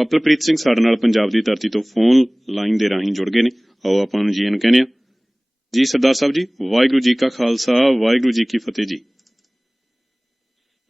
ਪਪਲਪ੍ਰੀਤ ਸਿੰਘ ਸਾਡੇ ਨਾਲ ਪੰਜਾਬ ਦੀ ਧਰਤੀ ਤੋਂ ਫੋਨ ਲਾਈਨ ਦੇ ਰਾਹੀਂ ਜੁੜ ਗਏ ਨੇ। ਆਓ ਆਪਾਂ ਨੂੰ ਜੀਨ ਕਹਿੰਦੇ ਆ ਜੀ ਸਰਦਾਰ ਸਾਹਿਬ ਜੀ ਵਾਹਿਗੁਰੂ ਜੀ ਕਾ ਖਾਲਸਾ ਵਾਹਿਗੁਰੂ ਜੀ ਕੀ ਫਤਿਹ ਜੀ।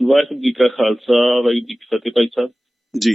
ਵਾਹਿਗੁਰੂ ਜੀ ਕਾ ਖਾਲਸਾ ਵਾਹਿਗੁਰੂ ਜੀ ਕੀ ਫਤਿਹ ਭਾਈ ਸਾਹਿਬ। ਜੀ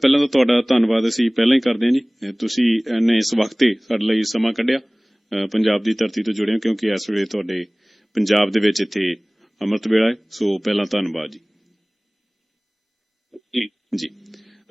ਪਹਿਲਾਂ ਤਾਂ ਤੁਹਾਡਾ ਧੰਨਵਾਦ ਅਸੀਂ ਪਹਿਲਾਂ ਹੀ ਕਰਦੇ ਹਾਂ ਜੀ। ਤੁਸੀਂ ਨੇ ਇਸ ਵਕਤੇ ਸਾਡੇ ਲਈ ਸਮਾਂ ਕੱਢਿਆ ਪੰਜਾਬ ਦੀ ਧਰਤੀ ਤੋਂ ਜੁੜੇ ਹੋ ਕਿਉਂਕਿ ਇਸ ਵੇਲੇ ਤੁਹਾਡੇ ਪੰਜਾਬ ਦੇ ਵਿੱਚ ਇੱਥੇ ਅੰਮ੍ਰਿਤ ਵੇਲਾ ਹੈ ਸੋ ਪਹਿਲਾਂ ਧੰਨਵਾਦ ਜੀ। ਜੀ। ਜੀ।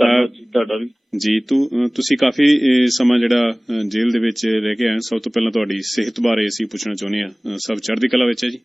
ਧੰਨਵਾਦ ਜੀ ਤੁਹਾਡਾ ਵੀ। ਜੀ ਤੂੰ ਤੁਸੀਂ ਕਾਫੀ ਸਮਾਂ ਜਿਹੜਾ ਜੇਲ੍ਹ ਦੇ ਵਿੱਚ ਰਹਿ ਕੇ ਆਏ। ਸਭ ਤੋਂ ਪਹਿਲਾਂ ਤੁਹਾਡੀ ਸਿਹਤ ਬਾਰੇ ਅਸੀਂ ਪੁੱਛਣਾ ਚਾਹੁੰਦੇ ਹਾਂ। ਸਭ ਚੜ੍ਹਦੀ ਕਲਾ ਵਿੱਚ ਹੈ ਜੀ?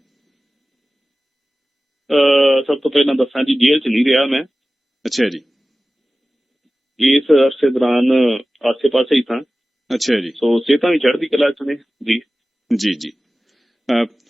ਸਭ ਤੋਂ ਪਹਿਲਾਂ ਦੱਸਾਂ ਜੀ ਜੇਲ੍ਹ ਚ ਨਹੀਂ ਰਿਹਾ ਮੈਂ। ਅੱਛਾ ਜੀ। ਇਸ ਅਰਸੇ ਦੌਰਾਨ ਆਸੇ-ਪਾਸੇ ਹੀ ਥਾਂ। ਅੱਛਾ ਜੀ। ਸੋ ਸਿਹਤਾਂ ਵੀ ਚੜ੍ਹਦੀ ਕਲਾ ਚ ਨੇ ਜੀ। ਜੀ ਜੀ।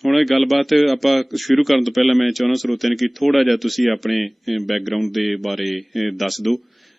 ਹੁਣ ਇਹ ਗੱਲਬਾਤ ਆਪਾਂ ਸ਼ੁਰੂ ਕਰਨ ਤੋਂ ਪਹਿਲਾਂ ਮੈਂ ਚਾਹੁੰਦਾ ਸਰੋਤਿਆਂ ਨੂੰ ਕਿ ਥੋੜਾ ਜਿਹਾ ਤੁਸੀਂ ਆਪਣੇ ਬੈਕਗ੍ਰਾਉਂਡ ਦੇ ਬਾਰੇ ਦੱਸ ਦਿਓ।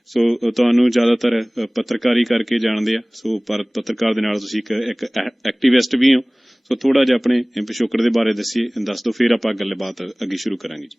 ਸੋ ਤੁਹਾਨੂੰ ਜ਼ਿਆਦਾਤਰ ਪੱਤਰਕਾਰੀ ਕਰਕੇ ਜਾਣਦੇ ਆ। ਸੋ ਪਰ ਪੱਤਰਕਾਰ ਦੇ ਨਾਲ ਤੁਸੀਂ ਇੱਕ ਐਕਟਿਵਿਸਟ ਵੀ ਹੋ। ਸੋ ਥੋੜਾ ਜਿਹਾ ਆਪਣੇ ਪਿਛੋਕੜ ਦੇ ਬਾਰੇ ਦੱਸੀ ਦੱਸ ਦਿਓ ਫਿਰ ਆਪਾਂ ਗੱਲਬਾਤ ਅੱਗੇ ਸ਼ੁਰੂ ਕਰਾਂਗੇ ਜੀ।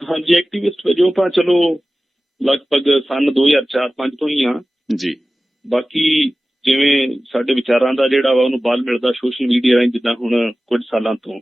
ਹਾਂਜੀ ਐਕਟਿਵਿਸਟ ਵਜੋਂ ਆਪਾਂ ਚਲੋ ਲਗਭਗ ਸਨ 2004-5 ਤੋਂ ਹੀ ਆ। ਜੀ। ਬਾਕੀ ਜਿਵੇਂ ਸਾਡੇ ਵਿਚਾਰਾਂ ਦਾ ਜਿਹੜਾ ਵਾ ਉਹਨੂੰ ਬਲ ਮਿਲਦਾ ਸੋਸ਼ਲ ਮੀਡੀਆ ਰਾਹੀਂ ਜਿੱਦਾਂ ਹੁਣ ਕੁਝ ਸਾਲਾਂ ਤੋਂ।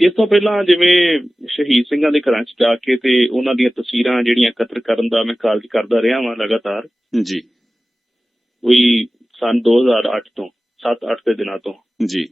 ਇਸ ਤੋਂ ਪਹਿਲਾਂ ਜਿਵੇਂ ਸ਼ਹੀਦ ਸਿੰਘਾਂ ਦੇ ਘਰਾਂ 'ਚ ਜਾ ਕੇ ਤੇ ਉਹਨਾਂ ਦੀਆਂ ਤਸਵੀਰਾਂ ਜਿਹੜੀਆਂ ਇਕੱਤਰ ਕਰਨ ਦਾ ਮੈਂ ਕਾਰਜ ਕਰਦਾ ਰਿਹਾ ਹਾਂ ਲਗਾਤਾਰ। ਜੀ। ਕੋਈ ਸਨ 2008 ਤੋਂ 7-8 ਦੇ ਦਿਨਾਂ ਤੋਂ। ਜੀ।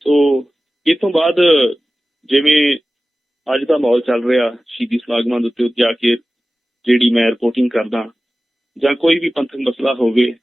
ਸੋ ਇਹ ਤੋਂ ਬਾਅਦ ਜਿਵੇਂ ਅੱਜ ਦਾ ਮਾਹੌਲ ਚੱਲ ਰਿਹਾ ਸ਼ਹੀਦੀ ਸਮਾਗਮਾਂ ਦੇ ਉੱਤੇ ਜਾ ਕੇ ਜਿਹੜੀ ਮੈਂ ਰਿਪੋਰਟਿੰਗ ਕਰਦਾ ਜਾਂ ਕੋਈ ਵੀ ਪੰਥਕ ਮਸਲਾ ਹੋਵੇ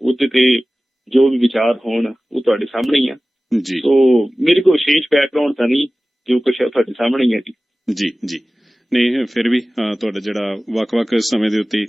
ਉਹਦੇ ਤੇ ਜੋ ਵੀ ਵਿਚਾਰ ਹੋਣ ਉਹ ਤੁਹਾਡੇ ਸਾਹਮਣੇ ਹੀ ਆ। ਜੀ। ਸੋ ਮੇਰੇ ਕੋਲ ਵਿਸ਼ੇਸ਼ ਬੈਕਗ੍ਰਾਉਂਡ ਤਾਂ ਨਹੀਂ ਜੋ ਕੁਛ ਹੈ ਉਹ ਤੁਹਾਡੇ ਸਾਹਮਣੇ ਹੀ ਹੈ ਜੀ। ਜੀ ਜੀ। ਨਹੀਂ ਫਿਰ ਵੀ ਤੁਹਾਡਾ ਜਿਹੜਾ ਵੱਖ-ਵੱਖ ਸਮੇਂ ਦੇ ਉੱਤੇ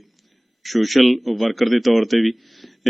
ਸੋਸ਼ਲ ਵਰਕਰ ਦੇ ਤੌਰ ਤੇ ਵੀ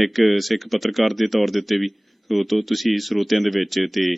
ਇੱਕ ਸਿੱਖ ਪੱਤਰਕਾਰ ਦੇ ਤੌਰ ਦੇ ਉੱਤੇ ਵੀ ਸੋ ਤੋਂ ਤੁਸੀਂ ਸਰੋਤਿਆਂ ਦੇ ਵਿੱਚ ਤੇ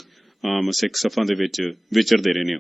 ਆਮ ਸਿੱਖ ਸਫਾਂ ਦੇ ਵਿੱਚ ਵਿਚਰਦੇ ਰਹਿੰਦੇ ਹੋ।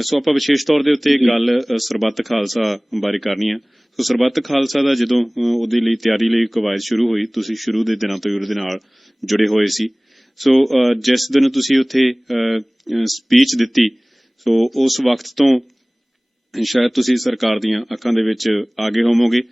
ਸੋ ਆਪਾਂ ਵਿਸ਼ੇਸ਼ ਤੌਰ ਦੇ ਉੱਤੇ ਜੀ। ਗੱਲ ਅ, ਸਰਬੱਤ ਖਾਲਸਾ ਬਾਰੇ ਕਰਨੀ ਆ। ਸੋ ਸਰਬੱਤ ਖਾਲਸਾ ਦਾ ਜਦੋਂ ਅ, ਉਹਦੇ ਲਈ ਤਿਆਰੀ ਲਈ ਕਵਾਇਦ ਸ਼ੁਰੂ ਹੋਈ ਤੁਸੀਂ ਸ਼ੁਰੂ ਦੇ ਦਿਨਾਂ ਤੋਂ ਹੀ ਉਹਦੇ ਨਾਲ ਜੁੜੇ ਹੋਏ ਸੀ। ਸੋ uh, ਜਿਸ ਦਿਨ ਤੁਸੀਂ ਉੱਥੇ ਸਪੀਚ ਦਿੱਤੀ ਸੋ ਉਸ ਵਕਤ ਤੋਂ ਸ਼ਾਇਦ ਤੁਸੀਂ ਸਰਕਾਰ ਦੀਆਂ ਅੱਖਾਂ ਦੇ ਵਿੱਚ ਆਗੇ ਹੋਵੋਗੇ।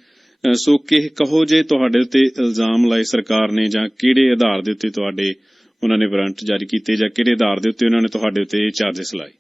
ਸੋ ਕਿ ਕਹੋ ਜੇ ਤੁਹਾਡੇ ਉੱਤੇ ਇਲਜ਼ਾਮ ਲਾਏ ਸਰਕਾਰ ਨੇ ਜਾਂ ਕਿਹੜੇ ਆਧਾਰ ਦੇ ਉੱਤੇ ਤੁਹਾਡੇ, ਉਹਨਾਂ ਨੇ ਵਾਰੰਟ ਜਾਰੀ ਕੀਤੇ ਜਾਂ ਕਿਹੜੇ ਆਧਾਰ ਦੇ ਉੱਤੇ ਉਹਨਾਂ ਨੇ ਤੁਹਾਡੇ ਉੱਤੇ ਚਾਰजेस ਲਾਏ?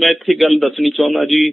ਮੈਂ ਇੱਥੇ ਗੱਲ ਦੱਸਣੀ ਚਾਹੁੰਦਾ ਜੀ।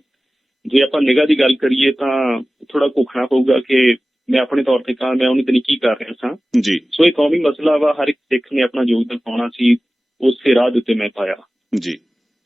ਜੇ ਆਪਾਂ ਨਿਗਾਹ ਦੀ ਗੱਲ ਕਰੀਏ ਤਾਂ ਥੋੜਾ ਘੋਖਣਾ ਪਊਗਾ ਕਿ ਮੈਂ ਆਪਣੇ ਤੌਰ ਤੇ ਕਹਾਂ ਮੈਂ ਉਹਨੀ ਤੇ ਨਹੀਂ ਕੀ ਕਰ ਰਿਹਾ ਸਾਂ। ਜੀ। ਸੋ ਇਹ ਕੌਮੀ ਮਸਲਾ ਵਾ ਹਰ ਇੱਕ ਸਿੱਖ ਨੇ ਆਪਣਾ ਯੋਗਦਾਨ ਪਾਉਣਾ ਸੀ ਉਸੇ ਰਾਹ ਉੱਤੇ ਮੈਂ ਪਾਇਆ। ਜੀ।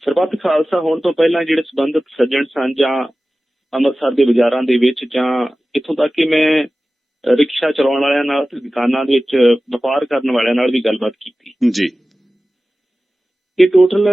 ਸਰਬੱਤ ਖਾਲਸਾ ਹੋਣ ਤੋਂ ਪਹਿਲਾਂ ਜਿਹੜੇ ਸੰਬੰਧਿਤ ਸੱਜਣ ਸਨ ਜਾਂ ਅੰਮ੍ਰਿਤਸਰ ਦੇ ਬਾਜ਼ਾਰਾਂ ਦੇ ਵਿੱਚ ਜਾਂ ਇੱਥੋਂ ਤੱਕ ਕਿ ਮੈਂ ਰਿਕਸ਼ਾ ਚਲਾਉਣ ਵਾਲਿਆਂ ਨਾਲ ਤੇ ਦੁਕਾਨਾਂ ਦੇ ਵਿੱਚ ਵਪਾਰ ਕਰਨ ਵਾਲਿਆਂ ਨਾਲ ਵੀ ਗੱਲਬਾਤ ਕੀਤੀ। ਜੀ। ਇਹ ਟੋਟਲ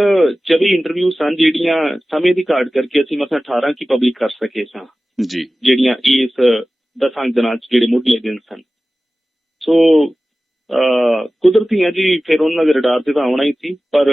24 ਇੰਟਰਵਿਊ ਸਨ ਜਿਹੜੀਆਂ ਸਮੇਂ ਦੀ ਘਾਟ ਕਰਕੇ ਅਸੀਂ ਮਸਾਂ 18 ਕੀ ਪਬਲਿਕ ਕਰ ਸਕੇ ਸਾਂ। ਜੀ। ਜਿਹੜੀਆਂ ਇਸ ਦਸਾਂ ਦਿਨਾਂ ਚ ਜਿਹੜੇ ਮੁੱਢਲੇ ਦਿਨ ਸਨ। ਸੋ ਕੁਦਰਤੀ ਹੈ ਜੀ ਫਿਰ ਉਹਨਾਂ ਦੇ ਰਡਾਰ ਤੇ ਤਾਂ ਆਉਣਾ ਹੀ ਸੀ ਪਰ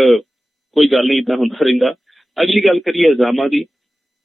ਕੋਈ ਗੱਲ ਨਹੀਂ ਇਦਾਂ ਹੁੰਦਾ ਰਹਿੰਦਾ। ਅਗਲੀ ਗੱਲ ਕਰੀਏ ਇਲਜ਼ਾਮਾਂ ਦੀ।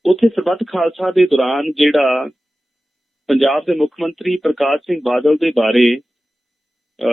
ਉੱਥੇ ਸਰਬੱਤ ਖਾਲਸਾ ਦੇ ਦੌਰਾਨ ਜਿਹੜਾ ਪੰਜਾਬ ਦੇ ਮੁੱਖ ਮੰਤਰੀ ਪ੍ਰਕਾਸ਼ ਸਿੰਘ ਬਾਦਲ ਦੇ ਬਾਰੇ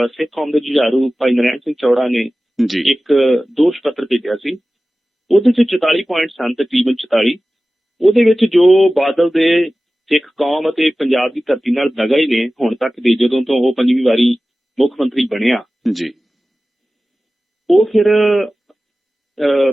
ਸਿੱਖ ਕੌਮ ਦੇ ਜੁਝਾਰੂ ਭਾਈ ਨਰੈਣ ਸਿੰਘ ਚੌੜਾ ਨੇ ਜੀ। ਇੱਕ ਦੋਸ਼ ਪੱਤਰ ਭੇਜਿਆ ਸੀ। ਉਹਦੇ ਚ 44 ਪੁਆਇੰਟ ਸਨ ਤਕਰੀਬਨ 44 ਉਹਦੇ ਵਿੱਚ ਜੋ ਬਾਦਲ ਦੇ ਸਿੱਖ ਕੌਮ ਅਤੇ ਪੰਜਾਬ ਦੀ ਧਰਤੀ ਨਾਲ ਦਗਾ ਹੀ ਨੇ। ਹੁਣ ਤੱਕ ਦੇ ਜਦੋਂ ਤੋਂ ਉਹ ਪੰਜਵੀਂ ਵਾਰੀ ਮੁੱਖ ਮੰਤਰੀ ਬਣਿਆ। ਜੀ। ਉਹ ਫਿਰ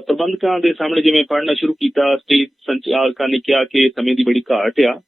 ਪ੍ਰਬੰਧਕਾਂ ਦੇ ਸਾਹਮਣੇ ਜਿਵੇਂ ਪੜ੍ਹਨਾ ਸ਼ੁਰੂ ਕੀਤਾ ਸਟੇਜ ਸੰਚਾਲਕਾਂ ਨੇ ਕਿਹਾ ਕਿ ਸਮੇਂ ਦੀ ਬੜੀ ਘਾਟ ਆ।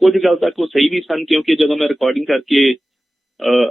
ਕੁਝ ਗੱਲ ਤੱਕ ਉਹ ਸਹੀ ਵੀ ਸਨ ਕਿਉਂਕਿ ਜਦੋਂ ਮੈਂ ਰਿਕਾਰਡਿੰਗ ਕਰਕੇ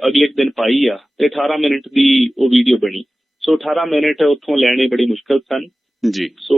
ਅਗਲੇ ਦਿਨ ਪਾਈ ਆ ਤੇ 18 ਮਿੰਟ ਦੀ ਉਹ ਵੀਡੀਓ ਬਣੀ। ਸੋ 18 ਮਿੰਟ ਉੱਥੋਂ ਲੈਣੇ ਬੜੇ ਮੁਸ਼ਕਲ ਸਨ। ਜੀ। ਸੋ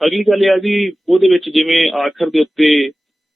ਅਗਲੀ ਗੱਲ ਇਹ ਆ ਜੀ ਉਹਦੇ ਵਿੱਚ ਜਿਵੇਂ ਆਖਰ ਦੇ ਉੱਤੇ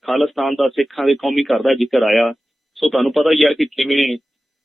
ਖਾਲਿਸਤਾਨ ਦਾ ਸਿੱਖਾਂ ਦੇ ਕੌਮੀ ਘਰ ਦਾ ਜ਼ਿਕਰ ਆਇਆ। ਸੋ ਤੁਹਾਨੂੰ ਪਤਾ ਹੀ ਆ ਕਿ ਕਿਵੇਂ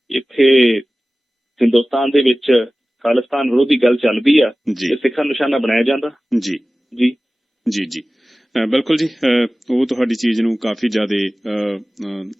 ਇੱਥੇ ਹਿੰਦੁਸਤਾਨ ਦੇ ਵਿੱਚ ਖਾਲਿਸਤਾਨ ਵਿਰੋਧੀ ਗੱਲ ਚੱਲਦੀ ਆ ਤੇ ਸਿੱਖਾਂ ਨੂੰ ਨਿਸ਼ਾਨਾ ਬਣਾਇਆ ਜਾਂਦਾ। ਜੀ। ਜੀ। ਜੀ ਜੀ। ਬਿਲਕੁਲ ਜੀ। ਉਹ ਤੁਹਾਡੀ ਚੀਜ਼ ਨੂੰ ਕਾਫੀ ਜ਼ਿਆਦਾ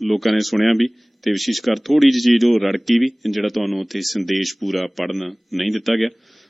ਲੋਕਾਂ ਨੇ ਸੁਣਿਆ ਵੀ ਤੇ ਵਿਸ਼ੇਸ਼ ਕਰ ਥੋੜੀ ਜਿਹੀ ਚੀਜ਼ ਉਹ ਰੜਕੀ ਵੀ ਜਿਹੜਾ ਤੁਹਾਨੂੰ ਉੱਥੇ ਸੰਦੇਸ਼ ਪੂਰਾ ਪੜਨ ਨਹੀਂ ਦਿੱਤਾ ਗਿਆ।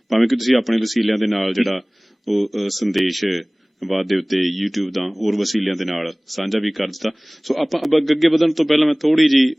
ਭਾਵੇਂ ਕਿ ਤੁਸੀਂ ਆਪਣੇ ਵਸੀਲਿਆਂ ਦੇ ਨਾਲ ਜਿਹੜਾ ਉਹ ਸੰਦੇਸ਼ ਬਾਅਦ ਦੇ ਉੱਤੇ YouTube ਦਾ ਹੋਰ ਵਸੀਲਿਆਂ ਦੇ ਨਾਲ ਸਾਂਝਾ ਵੀ ਕਰ ਦਿੱਤਾ। ਸੋ ਆਪਾਂ ਅੱਗੇ ਵਧਣ ਤੋਂ ਪਹਿਲਾਂ ਮੈਂ ਥੋੜੀ ਜੀ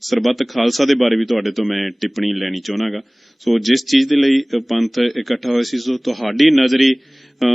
ਸਰਬੱਤ ਖਾਲਸਾ ਦੇ ਬਾਰੇ ਵੀ ਤੁਹਾਡੇ ਤੋਂ ਮੈਂ ਟਿੱਪਣੀ ਲੈਣੀ ਚਾਹਣਾਗਾ ਸੋ ਜਿਸ ਚੀਜ਼ ਦੇ ਲਈ ਪੰਥ ਇਕੱਠਾ ਹੋਇਆ ਸੀ ਸੋ ਤੁਹਾਡੀ ਨਜ਼ਰੀ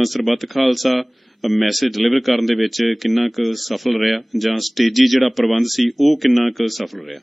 ਸਰਬੱਤ ਖਾਲਸਾ ਮੈਸੇਜ ਡਿਲੀਵਰ ਕਰਨ ਦੇ ਵਿੱਚ ਕਿੰਨਾ ਕੁ ਸਫਲ ਰਿਹਾ ਜਾਂ ਸਟੇਜੀ ਜਿਹੜਾ ਪ੍ਰਬੰਧ ਸੀ ਉਹ ਕਿੰਨਾ ਕੁ ਸਫਲ ਰਿਹਾ?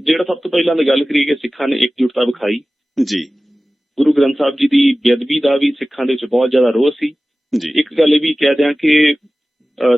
ਜਿਹੜਾ ਸਭ ਤੋਂ ਪਹਿਲਾਂ ਗੱਲ ਕਰੀਏ ਕਿ ਸਿੱਖਾਂ ਨੇ ਇਕਜੁੱਟਤਾ ਵਿਖਾਈ। ਜੀ। ਗੁਰੂ ਗ੍ਰੰਥ ਸਾਹਿਬ ਜੀ ਦੀ ਬੇਅਦਬੀ ਦਾ ਵੀ ਸਿੱਖਾਂ ਦੇ ਵਿੱਚ ਬਹੁਤ ਜ਼ਿਆਦਾ ਰੋਹ ਸੀ। ਜੀ। ਇੱਕ ਗੱਲ ਇਹ ਵੀ ਕਹਿ ਦਿਆਂ ਕਿ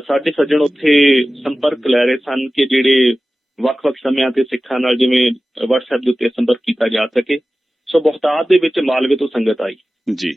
ਸਾਡੇ ਸੱਜਣ ਉੱਥੇ ਸੰਪਰਕ ਲੈ ਰਹੇ ਸਨ ਕਿ ਜਿਹੜੇ ਵੱਖ-ਵੱਖ ਸਮਿਆਂ ਤੇ ਸਿੱਖਾਂ ਨਾਲ ਜਿਵੇਂ WhatsApp ਦੇ ਉੱਤੇ ਸੰਪਰਕ ਕੀਤਾ ਜਾ ਸਕੇ। ਸੋ ਬਹੁਤਾਤ ਦੇ ਵਿੱਚ ਮਾਲਵੇ ਤੋਂ ਸੰਗਤ ਆਈ। ਜੀ।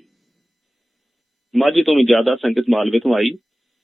ਮਾਝੇ ਤੋਂ ਵੀ ਜ਼ਿਆਦਾ ਸੰਗਤ ਮਾਲਵੇ ਤੋਂ ਆਈ।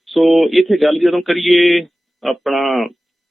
ਸੋ ਇੱਥੇ ਗੱਲ ਜਦੋਂ ਕਰੀਏ ਆਪਣਾ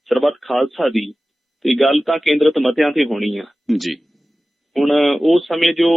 ਸਰਬੱਤ ਖਾਲਸਾ ਦੀ ਤੇ ਗੱਲ ਤਾਂ ਕੇਂਦਰਤ ਮਤਿਆਂ ਤੇ ਹੋਣੀ ਆ। ਜੀ। ਹੁਣ ਉਸ ਸਮੇਂ ਜੋ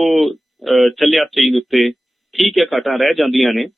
ਚੱਲਿਆ ਚੀਜ਼ ਉੱਤੇ ਠੀਕ ਹੈ ਘਾਟਾਂ ਰਹਿ ਜਾਂਦੀਆਂ ਨੇ।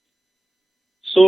ਸੋ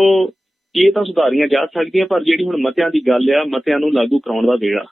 ਇਹ ਤਾਂ ਸੁਧਾਰੀਆਂ ਜਾ ਸਕਦੀਆਂ ਪਰ ਜਿਹੜੀ ਹੁਣ ਮਤਿਆਂ ਦੀ ਗੱਲ ਆ ਮਤਿਆਂ ਨੂੰ ਲਾਗੂ ਕਰਾਉਣ ਦਾ ਵੇੜਾ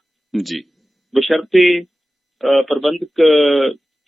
ਜੀ। ਬਸ਼ਰਤੇ ਪ੍ਰਬੰਧਕ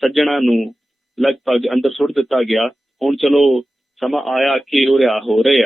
ਸੱਜਣਾ ਨੂੰ ਲਗਭਗ ਅੰਦਰ ਸੁੱਟ ਦਿੱਤਾ ਗਿਆ ਹੁਣ ਚਲੋ ਸਮਾਂ ਆਇਆ ਕਿ ਉਹ ਰਿਹਾ ਹੋ ਰਹੇ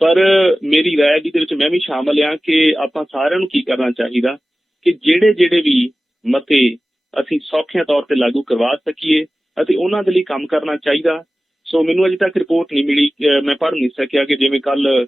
ਪਰ ਮੇਰੀ ਰਾਏ ਦੀ ਦੇ ਵਿੱਚ ਮੈਂ ਵੀ ਸ਼ਾਮਲ ਆ ਕਿ ਆਪਾਂ ਸਾਰਿਆਂ ਨੂੰ ਕੀ ਕਰਨਾ ਚਾਹੀਦਾ ਕਿ ਜਿਹੜੇ ਜਿਹੜੇ ਵੀ ਮਤੇ ਅਸੀਂ ਸੌਖਿਆਂ ਤੌਰ ਤੇ ਲਾਗੂ ਕਰਵਾ ਸਕੀਏ ਅਤੇ ਉਹਨਾਂ ਦੇ ਲਈ ਕੰਮ ਕਰਨਾ ਚਾਹੀਦਾ। ਸੋ ਮੈਨੂੰ ਅਜੇ ਤੱਕ ਰਿਪੋਰਟ ਨਹੀਂ ਮਿਲੀ। ਮੈਂ ਪੜ੍ਹ ਨਹੀਂ ਸਕਿਆ ਕਿ ਜਿਵੇਂ ਕੱਲ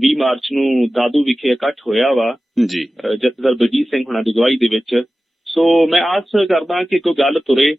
20 ਮਾਰਚ ਨੂੰ ਦਾਦੂ ਵਿਖੇ ਇਕੱਠ ਹੋਇਆ ਵਾ ਜੀ। ਜਥੇਦਾਰ ਬਲਜੀਤ ਸਿੰਘ ਹੁਣਾਂ ਦੀ ਅਗਵਾਈ ਦੇ ਵਿੱਚ। ਸੋ ਮੈਂ ਆਸ ਕਰਦਾ ਕਿ ਕੋਈ ਗੱਲ ਤੁਰੇ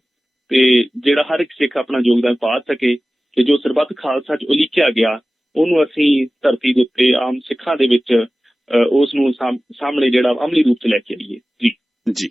ਤੇ ਜਿਹੜਾ ਹਰ ਇੱਕ ਸਿੱਖ ਆਪਣਾ ਯੋਗਦਾਨ ਪਾ ਸਕੇ ਕਿ ਜੋ ਸਰਬੱਤ ਖਾਲਸਾ ਚ ਉਲੀਕਿਆ ਗਿਆ ਉਹਨੂੰ ਅਸੀਂ ਧਰਤੀ ਦੇ ਉੱਤੇ ਆਮ ਸਿੱਖਾਂ ਦੇ ਵਿੱਚ ਉਸ ਨੂੰ ਸਾਹਮ- ਸਾਹਮਣੇ ਜਿਹੜਾ ਅਮਲੀ ਰੂਪ ਚ ਲੈ ਕੇ ਆਈਏ। ਜੀ। ਜੀ।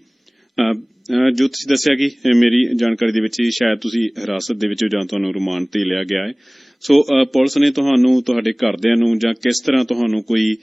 ਜੋ ਤੁਸੀਂ ਦੱਸਿਆ ਕਿ ਮੇਰੀ ਜਾਣਕਾਰੀ ਦੇ ਵਿੱਚ ਸ਼ਾਇਦ ਤੁਸੀਂ ਹਿਰਾਸਤ ਦੇ ਵਿੱਚ ਹੋ ਜਾਂ ਤੁਹਾਨੂੰ ਰਿਮਾਂਡ ਤੇ ਲਿਆ ਗਿਆ ਹੈ। ਸੋ ਪੁਲਿਸ ਨੇ ਤੁਹਾਨੂੰ ਤੁਹਾਡੇ ਘਰਦਿਆਂ ਨੂੰ ਜਾਂ ਕਿਸ ਤਰ੍ਹਾਂ ਤੁਹਾਨੂੰ ਕੋਈ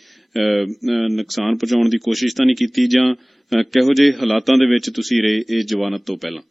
ਨੁਕਸਾਨ ਪਹੁੰਚਾਉਣ ਦੀ ਕੋਸ਼ਿਸ਼ ਤਾਂ ਨਹੀਂ ਕੀਤੀ ਜਾਂ ਅ, ਕਿਹੋ ਜਿਹੇ ਹਾਲਾਤਾਂ ਦੇ ਵਿੱਚ ਤੁਸੀਂ ਰਹੇ ਇਹ ਜਵਾਨਤ ਤੋਂ ਪਹਿਲਾਂ?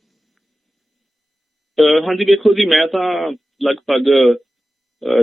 ਹਾਂਜੀ ਵੇਖੋ ਜੀ ਮੈਂ ਤਾਂ ਲਗਭਗ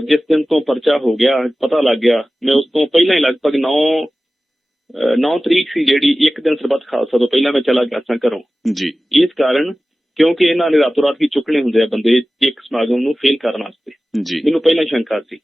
ਜਿਸ ਦਿਨ ਤੋਂ ਪਰਚਾ ਹੋ ਗਿਆ ਪਤਾ ਲੱਗ ਗਿਆ ਮੈਂ ਉਸ ਤੋਂ ਪਹਿਲਾਂ ਹੀ ਲਗਭਗ 9 9 ਤਰੀਕ ਸੀ ਜਿਹੜੀ ਇੱਕ ਦਿਨ ਸਰਬੱਤ ਖਾਲਸਾ ਤੋਂ ਪਹਿਲਾਂ ਮੈਂ ਚਲਾ ਗਿਆ ਸਾਂ ਘਰੋਂ। ਜੀ। ਇਸ ਕਾਰਨ ਕਿਉਂਕਿ ਇਹਨਾਂ ਨੇ ਰਾਤੋਂ ਰਾਤ ਹੀ ਚੁੱਕਣੇ ਹੁੰਦੇ ਆ ਬੰਦੇ ਇੱਕ ਸਮਾਗਮ ਨੂੰ ਫੇਲ ਕਰਨ ਵਾਸਤੇ। ਜੀ। ਮੈਨੂੰ ਪਹਿਲਾਂ ਸ਼ੰਕਾ ਸੀ।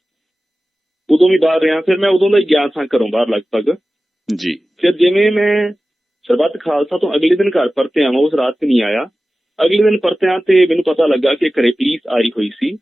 ਉਦੋਂ ਵੀ ਬਾਹਰ ਰਿਹਾ ਫਿਰ ਮੈਂ ਉਦੋਂ ਦਾ ਹੀ ਗਿਆ ਸਾਂ ਘਰੋਂ ਬਾਹਰ ਲਗਭਗ। ਜੀ। ਫਿਰ ਜਿਵੇਂ ਮੈਂ ਸਰਬੱਤ ਖਾਲਸਾ ਤੋਂ ਅਗਲੇ ਦਿਨ ਘਰ ਪਰਤੇ ਆਵਾਂ ਉਸ ਰਾਤ ਨਹੀਂ ਆਇਆ। ਅਗਲੇ ਦਿਨ ਪਰਤਿਆਂ ਤੇ ਮੈਨੂੰ ਪਤਾ ਲੱਗਾ ਕਿ ਘਰੇ ਪੁਲਿਸ ਆਈ ਹੋਈ ਸੀ।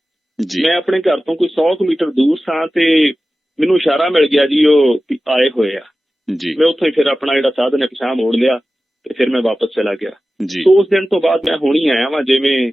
ਜੀ। ਮੈਂ ਆਪਣੇ ਘਰ ਤੋਂ ਕੋਈ 100 ਕੁ ਮੀਟਰ ਦੂਰ ਸਾਂ ਤੇ ਮੈਨੂੰ ਇਸ਼ਾਰਾ ਮਿਲ ਗਿਆ ਜੀ ਉਹ ਆਏ ਹੋਏ ਆ। ਜੀ। ਮੈਂ ਉੱਥੋਂ ਫਿਰ ਆਪਣਾ ਜਿਹੜਾ ਸਾਧਨ ਹੈ ਪਛਾਣ ਮੋੜ ਲਿਆ ਤੇ ਫਿਰ ਮੈਂ ਵਾਪਸ ਚਲਾ ਗਿਆ। ਜੀ। ਸੋ ਉਸ ਦਿਨ ਤੋਂ ਬਾਅਦ ਮੈਂ ਹੁਣ ਆਇਆ ਵਾਂ ਜਿਵੇਂ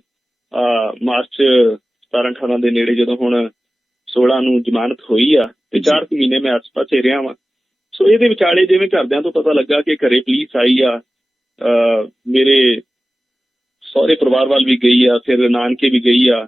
ਮਾਰਚ 17 18 ਦੇ ਨੇੜੇ ਜਦੋਂ ਹੁਣ 16 ਨੂੰ ਜ਼ਮਾਨਤ ਹੋਈ ਆ ਤੇ ਜੀ। 4 ਮਹੀਨੇ ਮੈਂ ਆਸ-ਪਾਸੇ ਰਿਹਾ ਵਾਂ। ਸੋ ਇਹਦੇ ਵਿਚਾਲੇ ਜਿਵੇਂ ਘਰਦਿਆਂ ਤੋਂ ਪਤਾ ਲੱਗਾ ਕਿ ਘਰੇ ਪੁਲਿਸ ਆਈ ਆ ਮੇਰੇ ਸਹੁਰੇ ਪਰਿਵਾਰ ਵੱਲ ਵੀ ਗਈ ਆ ਫਿਰ ਨਾਨਕੇ ਵੀ ਗਈ ਆ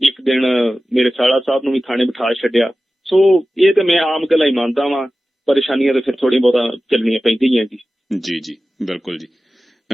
ਇੱਕ ਦਿਨ ਮੇਰੇ ਸਾਲਾ ਸਾਹਿਬ ਨੂੰ ਵੀ ਥਾਣੇ ਬਿਠਾ ਛੱਡਿਆ। ਸੋ ਇਹ ਤੇ ਮੈਂ ਆਮ ਗੱਲਾਂ ਹੀ ਮੰਨਦਾ ਵਾਂ ਪਰੇਸ਼ਾਨੀਆਂ ਤੇ ਫਿਰ ਥੋੜੀ ਬਹੁਤਾ ਚੱਲਣੀਆਂ ਪੈਂਦੀਆਂ ਜੀ। ਜੀ ਜੀ ਬਿਲਕੁਲ ਜੀ।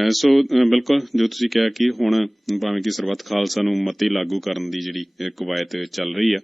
ਸੋ ਬਿਲਕੁਲ ਜੋ ਤੁਸੀਂ ਕਿਹਾ ਕਿ ਹੁਣ ਭਾਵੇਂ ਕਿ ਸਰਬੱਤ ਖਾਲਸਾ ਨੂੰ ਮਤੀ ਲਾਗੂ ਕਰਨ ਦੀ ਜਿਹੜੀ ਕਵਾਇਤ ਚੱਲ ਰਹੀ ਆ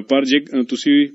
ਪਰ ਜੇ ਤੁਸੀਂ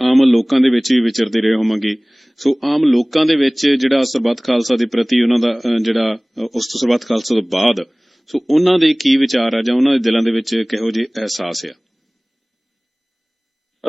ਆਮ ਲੋਕਾਂ ਦੇ ਵਿੱਚ ਵੀ ਵਿਚਰਦੇ ਰਹੇ ਹੋਵਾਂਗੇ ਸੋ ਆਮ ਲੋਕਾਂ ਦੇ ਵਿੱਚ ਜਿਹੜਾ ਸਰਬੱਤ ਖਾਲਸਾ ਦੇ ਪ੍ਰਤੀ ਉਹਨਾਂ ਦਾ ਜਿਹੜਾ ਉਸ ਤੋਂ ਸਰਬੱਤ ਖਾਲਸਾ ਤੋਂ ਬਾਅਦ ਸੋ ਉਹਨਾਂ ਦੇ ਕੀ ਵਿਚਾਰ ਆ ਜਾਂ ਉਹਨਾਂ ਦੇ ਦਿਲਾਂ ਦੇ ਵਿੱਚ ਕਿਹੋ ਜਿਹੇ ਅਹਿਸਾਸ ਆ?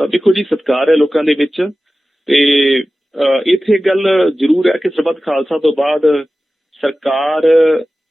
ਦੇਖੋ ਜੀ ਸਤਕਾਰ ਹੈ ਲੋਕਾਂ ਦੇ ਵਿੱਚ। ਤੇ ਇੱਥੇ ਗੱਲ ਜ਼ਰੂਰ ਹੈ ਕਿ ਸਰਬੱਤ ਖਾਲਸਾ ਤੋਂ ਬਾਅਦ ਸਰਕਾਰ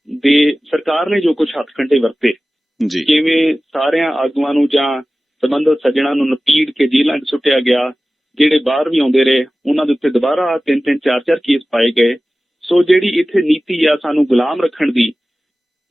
ਦੇ ਸਰਕਾਰ ਨੇ ਜੋ ਕੁਝ ਹੱਥਕੰਡੇ ਵਰਤੇ ਜੀ। ਕਿਵੇਂ ਸਾਰਿਆਂ ਆਗੂਆਂ ਨੂੰ ਜਾਂ ਸੰਬੰਧਿਤ ਸੱਜਣਾ ਨੂੰ ਨਪੀੜ ਕੇ ਜੇਲ੍ਹਾਂ 'ਚ ਸੁੱਟਿਆ ਗਿਆ ਜਿਹੜੇ ਬਾਹਰ ਵੀ ਆਉਂਦੇ ਰਹੇ ਉਹਨਾਂ ਦੇ ਉੱਤੇ ਦੁਬਾਰਾ ਤਿੰਨ ਤਿੰਨ ਚਾਰ ਚਾਰ ਕੇਸ ਪਾਏ ਗਏ। ਸੋ ਜਿਹੜੀ ਇੱਥੇ ਨੀਤੀ ਆ ਸਾਨੂੰ ਗੁਲਾਮ ਰੱਖਣ ਦੀ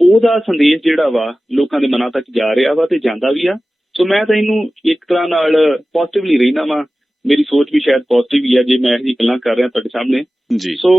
ਉਹਦਾ ਸੰਦੇਸ਼ ਜਿਹੜਾ ਵਾ ਲੋਕਾਂ ਦੇ ਮਨਾਂ ਤੱਕ ਜਾ ਰਿਹਾ ਵਾ ਤੇ ਜਾਂਦਾ ਵੀ ਆ। ਸੋ ਮੈਂ ਤਾਂ ਇਹਨੂੰ ਇੱਕ ਤਰ੍ਹਾਂ ਨਾਲ ਪੋਜ਼ਿਟਿਵਲੀ ਰਹਿਣਾ ਵਾ। ਮੇਰੀ ਸੋਚ ਵੀ ਸ਼ਾਇਦ ਪੋਜ਼ਿਟਿਵ ਹੀ ਆ ਜੇ ਮੈਂ ਇਹ ਗੱਲਾਂ ਕਰ ਰਿਹਾ ਤੁਹਾਡੇ ਸਾਹਮਣੇ। ਜੀ। ਸੋ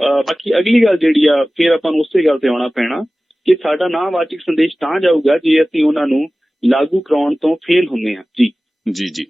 ਬਾਕੀ ਅਗਲੀ ਗੱਲ ਜਿਹੜੀ ਆ ਫਿਰ ਆਪਾਂ ਨੂੰ ਉਸੇ ਗੱਲ ਤੇ ਆਉਣਾ ਪੈਣਾ ਕਿ ਸਾਡਾ ਨਾਵਾਚਕ ਸੰਦੇਸ਼ ਤਾਂ ਜਾਊਗਾ ਜੇ ਅਸੀਂ ਉਹਨਾਂ ਨੂੰ ਲਾਗੂ ਕਰਾਉਣ ਤੋਂ ਫੇਲ ਹੁੰਦੇ ਹਾਂ। ਜੀ। ਜੀ ਜੀ।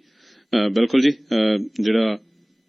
ਬਿਲਕੁਲ ਜੀ। ਜਿਹੜਾ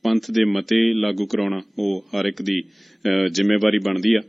ਪੰਥ ਦੇ ਮਤੇ ਲਾਗੂ ਕਰਾਉਣਾ ਉਹ ਹਰ ਇੱਕ ਦੀ ਜ਼ਿੰਮੇਵਾਰੀ ਬਣਦੀ ਆ।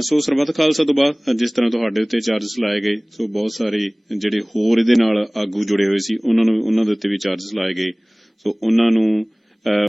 ਸੋ ਸਰਬੱਤ ਖਾਲਸਾ ਤੋਂ ਬਾਅਦ ਜਿਸ ਤਰ੍ਹਾਂ ਤੁਹਾਡੇ ਉੱਤੇ ਚਾਰਜਸ ਲਾਏ ਗਏ ਸੋ ਬਹੁਤ ਸਾਰੇ ਜਿਹੜੇ ਹੋਰ ਇਹਦੇ ਨਾਲ ਆਗੂ ਜੁੜੇ ਹੋਏ ਸੀ ਉਹਨਾਂ ਨੂੰ ਉਹਨਾਂ ਦੇ ਉੱਤੇ ਵੀ ਚਾਰਜਸ ਲਾਏ ਗਏ। ਸੋ ਉਹਨਾਂ ਨੂੰ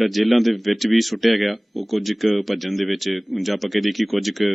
ਜੇਲ੍ਹਾਂ ਦੇ ਵਿੱਚ ਵੀ ਸੁੱਟਿਆ ਗਿਆ ਉਹ ਕੁਝ ਕੁ ਭੱਜਣ ਦੇ ਵਿੱਚ ਜਾਂ ਕਹਿ ਦਈਏ ਕਿ ਕੁਝ ਕੁ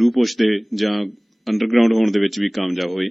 ਰੂਪੋਸ਼ ਦੇ ਜਾਂ ਅੰਡਰਗਰਾਉਂਡ ਹੋਣ ਦੇ ਵਿੱਚ ਵੀ ਕਾਮਯਾਬ ਹੋਏ।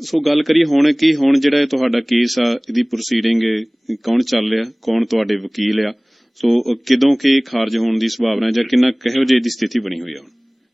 ਸੋ ਗੱਲ ਕਰੀਏ ਹੁਣ ਕੀ ਹੁਣ ਜਿਹੜਾ ਇਹ ਤੁਹਾਡਾ ਕੇਸ ਆ ਇਹਦੀ ਪ੍ਰੋਸੀਡਿੰਗ ਕੌਣ ਚੱਲ ਰਿਹਾ ਕੌਣ ਤੁਹਾਡੇ ਵਕੀਲ ਆ? ਸੋ ਕਦੋਂ ਕਿ ਖਾਰਜ ਹੋਣ ਦੀ ਸੰਭਾਵਨਾ ਜਾਂ ਕਿੰਨਾ ਕਿਹੋ ਜਿਹੀ ਦੀ ਸਥਿਤੀ ਬਣੀ ਹੋਈ ਆ ਹੁਣ?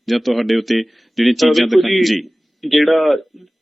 ਜਾਂ ਤੁਹਾਡੇ ਉੱਤੇ ਜਿਹੜੀਆਂ ਚੀਜ਼ਾਂ ਵੇਖੋ ਦਿਖਾ ਜੀ। ਜਿਹੜਾ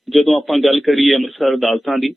ਜਦੋਂ ਆਪਾਂ ਗੱਲ ਕਰੀਏ ਅੰਮ੍ਰਿਤਸਰ ਅਦਾਲਤਾਂ ਦੀ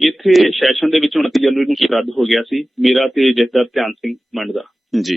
ਇੱਥੇ ਸੈਸ਼ਨ ਦੇ ਵਿੱਚ 29 ਜਨਵਰੀ ਨੂੰ ਕੀ ਰੱਦ ਹੋ ਗਿਆ ਸੀ ਮੇਰਾ ਤੇ ਜਸਦਰ ਧਿਆਨ ਸਿੰਘ ਮੰਡ ਦਾ। ਜੀ।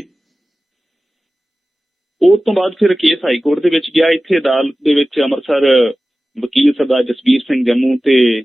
ਉਸ ਤੋਂ ਬਾਅਦ ਫਿਰ ਕੇਸ ਹਾਈ ਕੋਰਟ ਦੇ ਵਿੱਚ ਗਿਆ। ਇੱਥੇ ਅਦਾਲਤ ਦੇ ਵਿੱਚ ਅੰਮ੍ਰਿਤਸਰ ਵਕੀਲ ਸਰਦਾਰ ਜਸਵੀਰ ਸਿੰਘ ਜੰਮੂ ਤੇ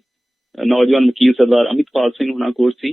ਨੌਜਵਾਨ ਵਕੀਲ ਸਰਦਾਰ ਅਮਿਤਪਾਲ ਸਿੰਘ ਹੁਣਾਂ ਕੋਲ ਸੀ।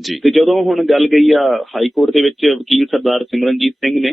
ਜੀ। ਤੇ ਜਦੋਂ ਹੁਣ ਗੱਲ ਗਈ ਆ ਹਾਈ ਕੋਰਟ ਦੇ ਵਿੱਚ ਵਕੀਲ ਸਰਦਾਰ ਸਿਮਰਨਜੀਤ ਸਿੰਘ ਨੇ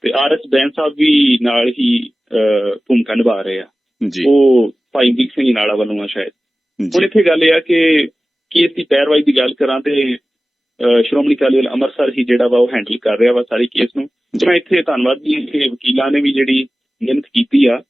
ਤੇ ਆਰ ਐਸ ਬੈਂਸ ਸਾਹਿਬ ਵੀ ਨਾਲ ਹੀ ਭੂਮਿਕਾ ਨਿਭਾ ਰਹੇ ਆ। ਜੀ। ਉਹ ਭਾਈ ਦੀਪ ਸਿੰਘ ਨਾਲਾ ਵੱਲੋਂ ਆ ਸ਼ਾਇਦ। ਹੁਣ ਇੱਥੇ ਗੱਲ ਇਹ ਆ ਕਿ ਕੇਸ ਦੀ ਪੈਰਵਾਈ ਦੀ ਗੱਲ ਕਰਾਂ ਤੇ ਸ਼੍ਰੋਮਣੀ ਅਕਾਲੀ ਦਲ ਅੰਮ੍ਰਿਤਸਰ ਹੀ ਜਿਹੜਾ ਵਾ ਉਹ ਹੈਂਡਲ ਕਰ ਰਿਹਾ ਵਾ ਸਾਰੀ ਕੇਸ ਨੂੰ। ਜੀ। ਮੈਂ ਇੱਥੇ ਧੰਨਵਾਦੀ ਹਾਂ ਕਿ ਵਕੀਲਾਂ ਨੇ ਵੀ ਜਿਹੜੀ ਮਿਹਨਤ ਕੀਤੀ ਆ।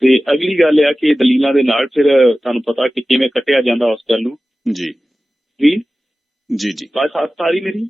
ਤੇ ਅਗਲੀ ਗੱਲ ਇਹ ਆ ਕਿ ਦਲੀਲਾਂ ਦੇ ਨਾਲ ਫਿਰ ਤੁਹਾਨੂੰ ਪਤਾ ਕਿ ਕਿਵੇਂ ਕੱਟਿਆ ਜਾਂਦਾ ਉਸ ਗੱਲ ਨੂੰ। ਜੀ। ਜੀ? ਜੀ ਜੀ। ਬਾਤ ਸਾਥ ਆ ਰਹੀ ਮੇਰੀ?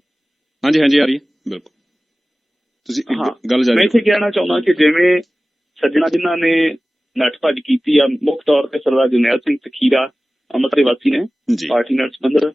ਹਾਂਜੀ ਹਾਂਜੀ ਆ ਰਹੀ ਹੈ। ਬਿਲਕੁਲ। ਤੁਸੀਂ। ਗੱਲ ਮੈਂ ਜਾਰੀ ਇੱਥੇ ਕਹਿਣਾ ਚਾਹੁੰਦਾ ਕਿ ਜਿਵੇਂ ਸੱਜਣਾ ਜਿਨ੍ਹਾਂ ਨੇ ਨੱਠ ਭੱਜ ਕੀਤੀ ਆ ਮੁੱਖ ਤੌਰ ਤੇ ਸਰਦਾਰ ਜਰਨੈਲ ਸਿੰਘ ਤਖੀਰਾ ਅੰਮ੍ਰਿਤਸਰ ਵਾਸੀ ਨੇ ਪਾਰਟੀ ਨਾਲ ਸੰਬੰਧਿਤ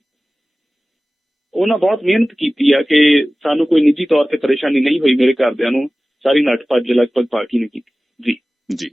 ਉਹਨਾਂ ਬਹੁਤ ਮਿਹਨਤ ਕੀਤੀ ਆ ਕਿ ਸਾਨੂੰ ਕੋਈ ਨਿੱਜੀ ਤੌਰ ਤੇ ਪਰੇਸ਼ਾਨੀ ਨਹੀਂ ਹੋਈ ਮੇਰੇ ਘਰਦਿਆਂ ਨੂੰ। ਸਾਰੀ ਨੱਠ ਭੱਜ ਲਗਭਗ ਪਾਰਟੀ ਨੇ ਕੀਤੀ। ਜੀ। ਜੀ।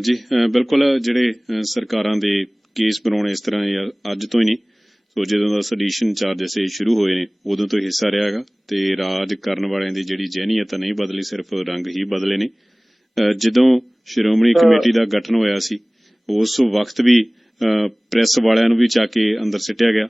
ਜੀ ਬਿਲਕੁਲ ਜਿਹੜੇ ਸਰਕਾਰਾਂ ਦੇ ਕੇਸ ਬਣਾਉਣੇ ਇਸ ਤਰ੍ਹਾਂ ਅੱਜ ਤੋਂ ਹੀ ਨਹੀਂ। ਸੋ ਜਦੋਂ ਦਾ ਸੈਡੀਸ਼ਨ ਚਾਰਜਸ ਇਹ ਸ਼ੁਰੂ ਹੋਏ ਨੇ ਉਦੋਂ ਤੋਂ ਹਿੱਸਾ ਰਿਹਾ ਹੈਗਾ। ਤੇ ਰਾਜ ਕਰਨ ਵਾਲਿਆਂ ਦੀ ਜਿਹੜੀ ਜਹਿਨੀਅਤ ਨਹੀਂ ਬਦਲੀ ਸਿਰਫ ਰੰਗ ਹੀ ਬਦਲੇ ਨੇ। ਜਦੋਂ ਸ਼੍ਰੋਮਣੀ ਕਮੇਟੀ ਦਾ ਗਠਨ ਹੋਇਆ ਸੀ ਉਸ ਵਕਤ ਵੀ ਪ੍ਰੈਸ ਵਾਲਿਆਂ ਨੂੰ ਵੀ ਚਾ ਕੇ ਅੰਦਰ ਸਿੱਟਿਆ ਗਿਆ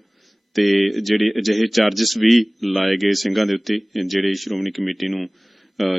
ਤੇ ਜਿਹੜੇ ਅਜਿਹੇ ਚਾਰਜਸ ਵੀ ਲਾਏ ਗਏ ਸਿੰਘਾਂ ਦੇ ਉੱਤੇ ਜਿਹੜੇ ਸ਼੍ਰੋਮਣੀ ਕਮੇਟੀ ਨੂੰ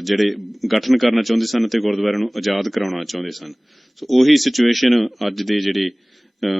ਜਿਹੜੇ ਗਠਨ ਕਰਨਾ ਚਾਹੁੰਦੇ ਸਨ ਤੇ ਗੁਰਦੁਆਰਿਆਂ ਨੂੰ ਆਜ਼ਾਦ ਕਰਾਉਣਾ ਚਾਹੁੰਦੇ ਸਨ। ਸੋ ਉਹੀ ਸਿਚੁਏਸ਼ਨ ਅੱਜ ਦੇ ਜਿਹੜੇ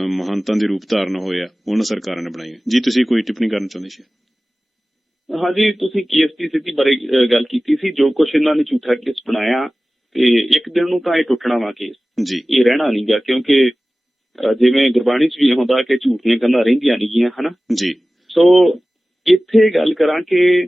ਮਹੰਤਾਂ ਦੇ ਰੂਪ ਧਾਰਨ ਹੋਏ ਆ ਉਹਨਾਂ ਸਰਕਾਰਾਂ ਨੇ ਬਣਾਈ। ਜੀ ਤੁਸੀਂ ਕੋਈ ਟਿੱਪਣੀ ਕਰਨਾ ਚਾਹੁੰਦੇ ਸੀ? ਹਾਂਜੀ ਤੁਸੀਂ ਕੇਸ ਦੀ ਸਥਿਤੀ ਬਾਰੇ ਗੱਲ ਕੀਤੀ ਸੀ ਜੋ ਕੁਛ ਇਹਨਾਂ ਨੇ ਝੂਠਾ ਕੇਸ ਬਣਾਇਆ ਤੇ ਇੱਕ ਦਿਨ ਨੂੰ ਤਾਂ ਇਹ ਟੁੱਟਣਾ ਵਾ ਕੇਸ। ਜੀ। ਇਹ ਰਹਿਣਾ ਨਹੀਂਗਾ ਕਿਉਂਕਿ ਜਿਵੇਂ ਗੁਰਬਾਣੀ 'ਚ ਵੀ ਹੁੰਦਾ ਕਿ ਝੂਠੀਆਂ ਕੰਨਾਂ ਰਹਿੰਦੀਆਂ ਨਹੀਂਗੀਆਂ ਹਨਾ? ਜੀ। ਸੋ ਇੱਥੇ ਗੱਲ ਕਰਾਂ ਕਿ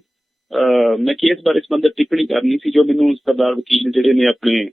ਮੈਂ ਕੇਸ ਬਾਰੇ ਸੰਬੰਧਿਤ ਟਿੱਪਣੀ ਕਰਨੀ ਸੀ ਜੋ ਮੈਨੂੰ ਸਰਦਾਰ ਵਕੀਲ ਜਿਹੜੇ ਨੇ ਆਪਣੇ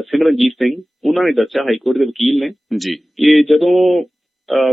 ਸਿਮਰਨਜੀਤ ਸਿੰਘ ਉਹਨਾਂ ਨੇ ਦੱਸਿਆ ਹਾਈ ਕੋਰਟ ਦੇ ਵਕੀਲ ਨੇ ਜੀ। ਕਿ ਜਦੋਂ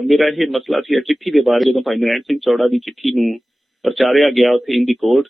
ਮੇਰਾ ਇਹ ਮਸਲਾ ਸੀ ਚਿੱਠੀ ਦੇ ਬਾਰੇ ਜਦੋਂ ਭਾਈ ਨਰੈਣ ਸਿੰਘ ਚੌੜਾ ਦੀ ਚਿੱਠੀ ਨੂੰ ਪ੍ਰਚਾਰਿਆ ਗਿਆ ਉੱਥੇ ਇਨ ਦੀ ਕੋਰਟ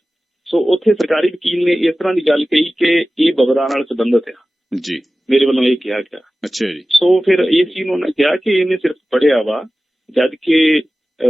ਸੋ ਉੱਥੇ ਸਰਕਾਰੀ ਵਕੀਲ ਨੇ ਇਸ ਤਰ੍ਹਾਂ ਦੀ ਗੱਲ ਕਹੀ ਕਿ ਇਹ ਬਬਰਾਂ ਨਾਲ ਸੰਬੰਧਿਤ ਆ। ਜੀ। ਮੇਰੇ ਵੱਲੋਂ ਇਹ ਕਿਹਾ ਗਿਆ। ਅੱਛਾ ਜੀ। ਸੋ ਫਿਰ ਇਸ ਚੀਜ਼ ਨੂੰ ਉਹਨਾਂ ਕਿਹਾ ਕਿ ਇਹਨੇ ਸਿਰਫ ਪੜਿਆ ਵਾ ਜਦ ਕਿ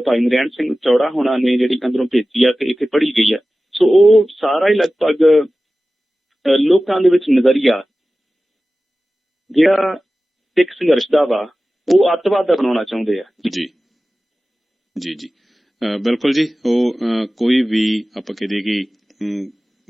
ਭਾਈ ਨਰੈਣ ਸਿੰਘ ਚੌੜਾ ਹੋਣਾ ਨੇ ਜਿਹੜੀ ਅੰਦਰੋਂ ਭੇਜੀ ਆ ਤੇ ਇੱਥੇ ਪੜ੍ਹੀ ਗਈ ਆ। ਸੋ ਉਹ ਸਾਰਾ ਹੀ ਲਗਭਗ ਲੋਕਾਂ ਦੇ ਵਿੱਚ ਨਜ਼ਰੀਆ ਜਿਹੜਾ ਸਿੱਖ ਸੰਘਰਸ਼ ਦਾ ਵਾ ਉਹ ਅੱਤਵਾਦ ਦਾ ਬਣਾਉਣਾ ਚਾਹੁੰਦੇ ਆ। ਜੀ। ਜੀ ਜੀ। ਬਿਲਕੁਲ ਜੀ। ਉਹ ਕੋਈ ਵੀ ਆਪਾਂ ਕਹਦੇ ਕਿ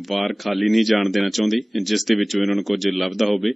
ਵਾਰ ਖਾਲੀ ਨਹੀਂ ਜਾਣ ਦੇਣਾ ਚਾਹੁੰਦੇ ਜਿਸ ਦੇ ਵਿੱਚੋਂ ਇਹਨਾਂ ਨੂੰ ਕੁਝ ਲੱਭਦਾ ਹੋਵੇ।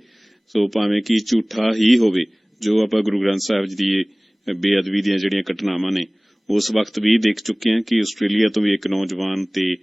ਸੋ ਭਾਵੇਂ ਕਿ ਝੂਠਾ ਹੀ ਹੋਵੇ ਜੋ ਆਪਾਂ ਗੁਰੂ ਗ੍ਰੰਥ ਸਾਹਿਬ ਜੀ ਦੀ ਬੇਅਦਬੀ ਦੀਆਂ ਜਿਹੜੀਆਂ ਘਟਨਾਵਾਂ ਨੇ ਉਸ ਵਕਤ ਵੀ ਦੇਖ ਚੁੱਕੇ ਹਾਂ ਕਿ ਆਸਟ੍ਰੇਲੀਆ ਤੋਂ ਵੀ ਇੱਕ ਨੌਜਵਾਨ ਤੇ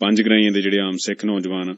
ਪੰਜ ਗਰਾਈਆਂ ਦੇ ਜਿਹੜੇ ਆਮ ਸਿੱਖ ਨੌਜਵਾਨ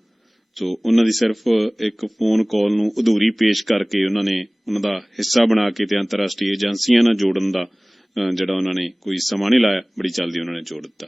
ਸੋ ਉਹਨਾਂ ਦੀ ਸਿਰਫ ਇੱਕ ਫੋਨ ਕਾਲ ਨੂੰ ਅਧੂਰੀ ਪੇਸ਼ ਕਰਕੇ ਉਹਨਾਂ ਨੇ ਉਹਨਾਂ ਦਾ ਹਿੱਸਾ ਬਣਾ ਕੇ ਤੇ ਅੰਤਰਰਾਸ਼ਟਰੀ ਏਜੰਸੀਆਂ ਨਾਲ ਜੋੜਨ ਦਾ ਅ, ਜਿਹੜਾ ਉਹਨਾਂ ਨੇ ਕੋਈ ਸਮਾਂ ਨਹੀਂ ਲਾਇਆ ਬੜੀ ਜਲਦੀ ਉਹਨਾਂ ਨੇ ਜੋੜ ਦਿੱਤਾ।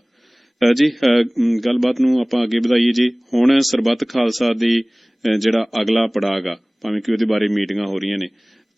ਜੀ ਅ, ਮ, ਗੱਲਬਾਤ ਨੂੰ ਆਪਾਂ ਅੱਗੇ ਵਧਾਈਏ ਜੀ। ਹੁਣ ਸਰਬੱਤ ਖਾਲਸਾ ਦੀ ਅ, ਜਿਹੜਾ ਅਗਲਾ ਪੜਾਅ ਗਾ ਭਾਵੇਂ ਕਿ ਉਹਦੇ ਬਾਰੇ ਮੀਟਿੰਗਾਂ ਹੋ ਰਹੀਆਂ ਨੇ।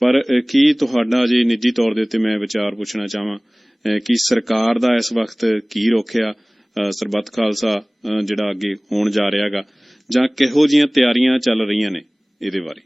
ਪਰ ਕੀ ਤੁਹਾਡਾ ਜੇ ਨਿੱਜੀ ਤੌਰ ਦੇ ਉੱਤੇ ਮੈਂ ਵਿਚਾਰ ਪੁੱਛਣਾ ਚਾਹਾਂ ਕਿ ਸਰਕਾਰ ਦਾ ਇਸ ਵਕਤ ਕੀ ਰੋਕਿਆ ਅ, ਸਰਬੱਤ ਖਾਲਸਾ ਜਿਹੜਾ ਅੱਗੇ ਹੋਣ ਜਾ ਰਿਹਾਗਾ ਜਾਂ ਕਿਹੋ ਜੀਆਂ ਤਿਆਰੀਆਂ ਚੱਲ ਰਹੀਆਂ ਨੇ ਇਹਦੇ ਬਾਰੇ?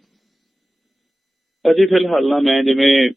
ਅਜੇ ਫਿਲਹਾਲ ਨਾ ਮੈਂ ਜਿਵੇਂ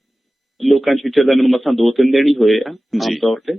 ਲੋਕਾਂ 'ਚ ਵਿਚਰਦਾ ਮੈਨੂੰ ਮਸਾਂ ਦੋ ਤਿੰਨ ਦਿਨ ਹੀ ਹੋਏ ਆ ਆਮ। ਤੌਰ ਤੇ।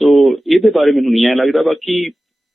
ਤੋ ਇਹਦੇ ਬਾਰੇ ਮੈਨੂੰ ਨਹੀਂ ਐ ਲੱਗਦਾ ਬਾਕੀ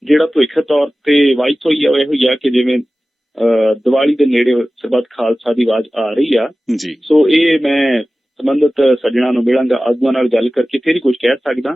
ਜਿਹੜਾ ਭਵਿੱਖ ਤੌਰ ਤੇ ਵਾਈਸ ਹੋਈ ਆ ਉਹ ਇਹੋ ਹੀ ਆ ਕਿ ਜਿਵੇਂ ਦੀਵਾਲੀ ਦੇ ਨੇੜੇ ਸਰਬੱਤ ਖਾਲਸਾ ਦੀ ਆਵਾਜ਼ ਆ ਰਹੀ ਆ। ਜੀ। ਸੋ ਇਹ ਮੈਂ ਸੰਬੰਧਿਤ ਸੱਜਣਾ ਨੂੰ ਮਿਲਾਂਗਾ ਆਗੂਆਂ ਨਾਲ ਗੱਲ ਕਰਕੇ ਫਿਰ ਹੀ ਕੁਝ ਕਹਿ ਸਕਦਾ।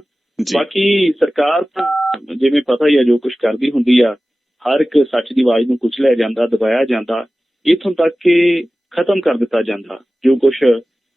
ਬਾਕੀ ਸਰਕਾਰ ਤਾਂ ਜਿਵੇਂ ਪਤਾ ਹੀ ਆ ਜੋ ਕੁਝ ਕਰਦੀ ਹੁੰਦੀ ਆ ਹਰ ਇੱਕ ਸੱਚ ਦੀ ਆਵਾਜ਼ ਨੂੰ ਕੁਚਲਿਆ ਜਾਂਦਾ ਦਬਾਇਆ ਜਾਂਦਾ ਇਥੋਂ ਤੱਕ ਕਿ ਖਤਮ ਕਰ ਦਿੱਤਾ ਜਾਂਦਾ। ਜੋ ਕੁਝ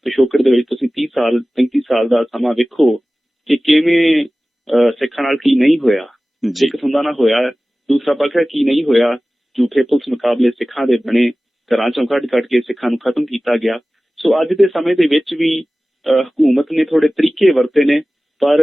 ਪਿਛੋਕੜ ਦੇ ਵਿੱਚ ਤੁਸੀਂ 30 ਸਾਲ 35 ਸਾਲ ਦਾ ਸਮਾਂ ਵੇਖੋ ਕਿ ਕਿਵੇਂ ਸਿੱਖਾਂ ਨਾਲ ਕੀ ਨਹੀਂ ਹੋਇਆ। ਜੀ। ਇੱਕ ਹੁੰਦਾ ਨਾ ਹੋਇਆ ਦੂਸਰਾ ਪੱਖ ਹੈ ਕੀ ਨਹੀਂ ਹੋਇਆ। ਝੂਠੇ ਪੁਲਿਸ ਮੁਕਾਬਲੇ ਸਿੱਖਾਂ ਦੇ ਬਣੇ, ਘਰਾਂ ਚੋਂ ਕੱਢ ਕੱਢ ਕੇ ਸਿੱਖਾਂ ਨੂੰ ਖਤਮ ਕੀਤਾ ਗਿਆ। ਸੋ ਅੱਜ ਦੇ ਸਮੇਂ ਦੇ ਵਿੱਚ ਵੀ ਹਕੂਮਤ ਨੇ ਥੋੜੇ ਤਰੀਕੇ ਵਰਤੇ ਨੇ, ਪਰ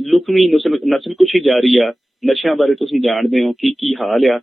ਲੁਕਵੀਂ ਨਸਲ ਕੁਸ਼ੀ ਜਾਰੀ ਆ। ਨਸ਼ਿਆਂ ਬਾਰੇ ਤੁਸੀਂ ਜਾਣਦੇ ਹੋ ਕੀ ਕੀ ਹਾਲ ਆ।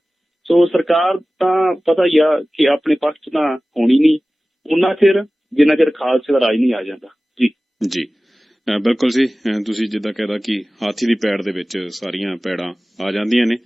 ਸੋ ਸਰਕਾਰ ਤਾਂ ਪਤਾ ਹੀ ਆ ਕਿ ਆਪਣੇ ਪੱਖ 'ਚ ਤਾਂ ਹੋਣੀ ਨਹੀਂ। ਉਹਨਾਂ ਚਿਰ ਜਿੰਨਾ ਚਿਰ ਖਾਲਸੇ ਦਾ ਰਾਜ ਨਹੀਂ ਆ ਜਾਂਦਾ। ਜੀ। ਜੀ। ਬਿਲਕੁਲ ਜੀ। ਤੁਸੀਂ ਜਿੱਦਾਂ ਕਹਿਦਾ ਕਿ ਹਾਥੀ ਦੀ ਪੈੜ ਦੇ ਵਿੱਚ ਸਾਰੀਆਂ ਪੈੜਾਂ ਆ ਜਾਂਦੀਆਂ ਨੇ।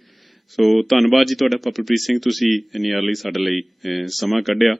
ਸੋ ਧੰਨਵਾਦ ਜੀ ਤੁਹਾਡਾ ਪਪਲਪ੍ਰੀਤ ਸਿੰਘ, ਤੁਸੀਂ ਇੰਨੀ early ਸਾਡੇ ਲਈ ਸਮਾਂ ਕੱਢਿਆ।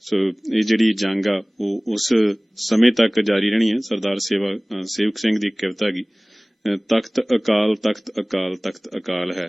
ਸੋ ਇਹ ਜਿਹੜੀ ਜੰਗ ਆ, ਉਹ ਉਸ ਸਮੇਂ ਤੱਕ ਜਾਰੀ ਰਹਿਣੀ ਹੈ। ਸਰਦਾਰ ਸੇਵਾ ਸੇਵਕ ਸਿੰਘ ਦੀ ਕਵਿਤਾ ਹੈਗੀ। ਤਖਤ ਅਕਾਲ ਤਖਤ ਅਕਾਲ ਤਖਤ ਅਕਾਲ ਹੈ।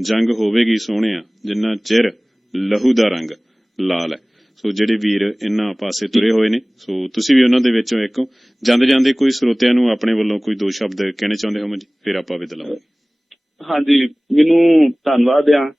ਜੰਗ ਹੋਵੇਗੀ ਸੋਹਣਿਆ, ਜਿੰਨਾ ਚਿਰ ਲਹੂ ਦਾ ਰੰਗ ਲਾਲ ਹੈ। ਸੋ ਜਿਹੜੇ ਵੀਰ ਇਹਨਾਂ ਪਾਸੇ ਤੁਰੇ ਹੋਏ ਨੇ, ਸੋ ਤੁਸੀਂ ਵੀ ਉਹਨਾਂ ਦੇ ਵਿੱਚੋਂ ਇੱਕ ਹੋ। ਜਾਂਦੇ ਜਾਂਦੇ ਕੋਈ ਸਰੋਤਿਆਂ ਨੂੰ ਆਪਣੇ ਵੱਲੋਂ ਕੋਈ ਦੋ ਸ਼ਬਦ ਕਹਿਣੇ ਚਾਹੁੰਦੇ ਹੋ ਜੀ? ਫਿਰ ਆਪਾਂ ਵਿਦ ਲਾਵਾਂਗੇ। ਹਾਂਜੀ ਮੈਨੂੰ ਧੰਨਵਾਦ ਆ।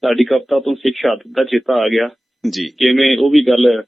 ਤੁਹਾਡੀ ਕਵਿਤਾ ਤੋਂ ਸਿੱਖ ਸ਼ਹਾਦਤ ਦਾ ਚੇਤਾ ਆ ਗਿਆ। ਜੀ। ਕਿਵੇਂ ਉਹ ਵੀ ਗੱਲ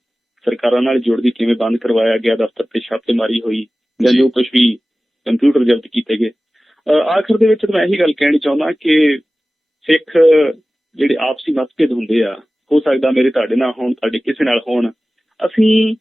ਸਰਕਾਰਾਂ ਨਾਲ ਜੁੜਦੀ ਕਿਵੇਂ ਬੰਦ ਕਰਵਾਇਆ ਗਿਆ ਦਫ਼ਤਰ ਤੇ ਛਾਪੇਮਾਰੀ ਹੋਈ ਜਾਂ ਜੀ। ਕੁਝ ਵੀ ਕੰਪਿਊਟਰ ਜ਼ਬਤ ਕੀਤੇ ਗਏ। ਆਖਰ ਦੇ ਵਿੱਚ ਮੈਂ ਇਹੀ ਗੱਲ ਕਹਿਣੀ ਚਾਹੁੰਦਾ ਕਿ ਸਿੱਖ ਜਿਹੜੇ ਆਪਸੀ ਮਤਭੇਦ ਹੁੰਦੇ ਆ ਹੋ ਸਕਦਾ ਮੇਰੇ ਤੁਹਾਡੇ ਨਾਲ ਹੋਣ ਤੁਹਾਡੇ ਕਿਸੇ ਨਾਲ ਹੋਣ। ਅਸੀਂ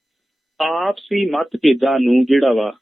ਆਪਸੀ ਮਤਭੇਦਾਂ ਨੂੰ ਜਿਹੜਾ ਵਾ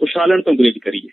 ਉਛਾਲਣ ਤੋਂ ਗੁਰੇਜ਼ ਕਰੀਏ।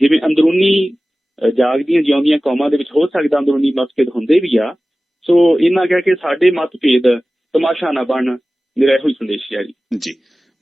ਜਿਵੇਂ ਅੰਦਰੂਨੀ ਜਾਗਦੀਆਂ ਜਿਉਂਦੀਆਂ ਕੌਮਾਂ ਦੇ ਵਿੱਚ ਹੋ ਸਕਦਾ ਅੰਦਰੂਨੀ ਮਤਭੇਦ ਹੁੰਦੇ ਵੀ ਆ। ਸੋ ਇਹਨਾਂ ਕਹਿ ਕੇ ਸਾਡੇ ਮਤਭੇਦ ਤਮਾਸ਼ਾ ਨਾ ਬਣ ਮੇਰਾ ਇਹੋ ਹੀ ਸੰਦੇਸ਼ ਹੈ ਜੀ। ਜੀ।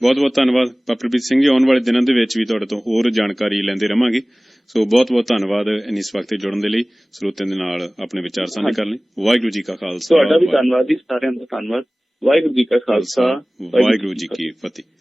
ਬਹੁਤ ਬਹੁਤ ਧੰਨਵਾਦ ਪਪਰਪ੍ਰੀਤ ਸਿੰਘ ਜੀ। ਆਉਣ ਵਾਲੇ ਦਿਨਾਂ ਦੇ ਵਿੱਚ ਵੀ ਤੁਹਾਡੇ ਤੋਂ ਹੋਰ ਜਾਣਕਾਰੀ ਲੈਂਦੇ ਰਵਾਂਗੇ। ਸੋ ਬਹੁਤ ਬਹੁਤ ਧੰਨਵਾਦ ਇਸ ਵਕਤ ਤੇ ਜੁੜਨ ਦੇ ਲਈ। ਸਰੋਤਿਆਂ ਦੇ ਨਾਲ ਆਪਣੇ ਵਿਚਾਰ ਸਾਂਝੇ ਕਰਨ ਲਈ ਵਾਹਿਗੁਰੂ ਜੀ ਕਾ ਖਾਲਸਾ ਤੁਹਾਡਾ ਵੀ ਧੰਨਵਾਦ ਜੀ ਸਾਰਿਆਂ ਦਾ ਧੰਨਵਾਦ। ਵਾਹਿਗੁਰੂ ਜੀ ਕਾ ਖਾਲਸਾ। ਵਾਹਿਗੁਰੂ ਜੀ ਕੀ ਫਤਿਹ।